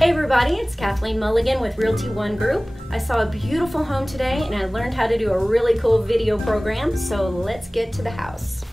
Hey everybody, it's Kathleen Mulligan with Realty One Group. I saw a beautiful home today and I learned how to do a really cool video program, so let's get to the house.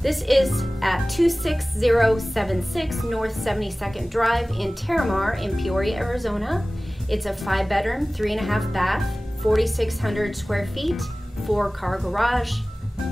This is at 26076 North 72nd Drive in Terramar in Peoria, Arizona. It's a five bedroom, three and a half bath, 4,600 square feet, four car garage,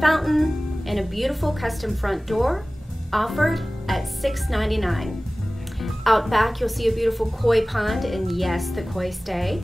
fountain, and a beautiful custom front door offered at $699. Out back, you'll see a beautiful koi pond, and yes, the koi stay.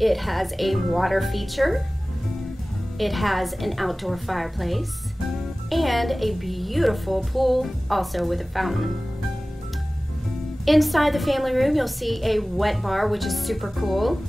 It has a water feature. It has an outdoor fireplace and a beautiful pool, also with a fountain. Inside the family room, you'll see a wet bar, which is super cool.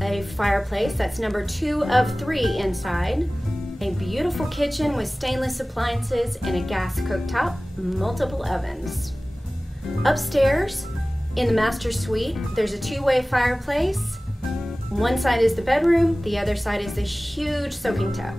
A fireplace, that's number two of three inside. A beautiful kitchen with stainless appliances and a gas cooktop, multiple ovens. Upstairs, in the master suite, there's a two-way fireplace. One side is the bedroom, the other side is the huge soaking tub.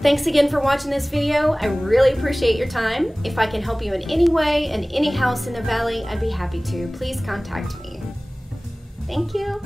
Thanks again for watching this video. I really appreciate your time. If I can help you in any way in any house in the valley, I'd be happy to. Please contact me. Thank you.